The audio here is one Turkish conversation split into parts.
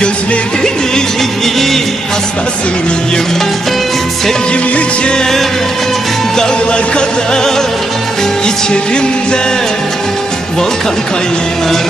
Gözlerinin hastasıyım Sevgim yüce dağlar kadar içerimde volkan kaynar.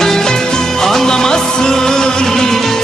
Anlamazsın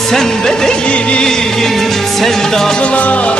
sen bebeğim sevdalılar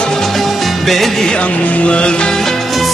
beni anlar.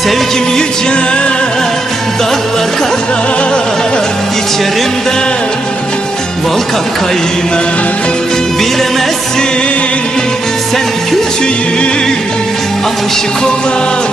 Sevgim yüce dağlar kadar içerimde volkan kaynar küçüğüm aşık olan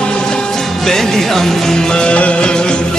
beni anlar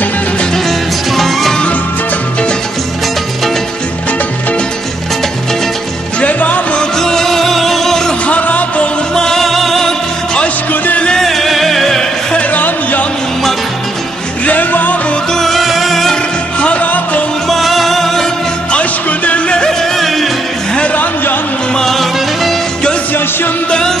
Gözyaşımdan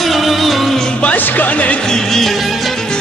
başka nedir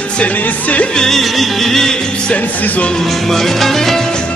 Seni sevip sensiz olmak.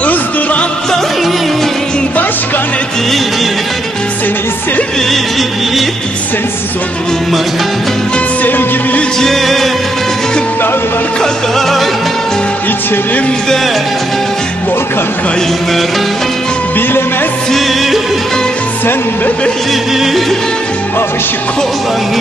ızdıraptan başka nedir Seni sevip sensiz olmak. Sevgim yüce dağlar kadar içerimde volkan kaynar. Bilemezsin sen bebeğim aşık olan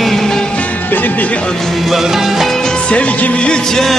beni anlar. Sevgim yüce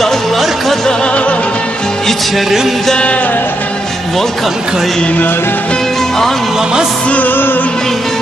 dağlar kadar içerimde volkan kaynar. Anlamazsın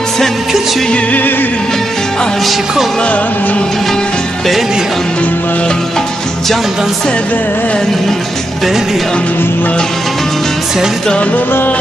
sen küçüğüm aşık olan beni anlar. Candan seven beni anlar. Sevdalılar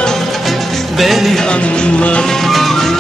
beni anlar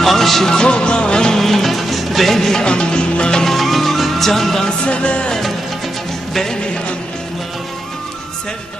Aşık olan beni anlar. Candan seven beni anlar. Sevdalılar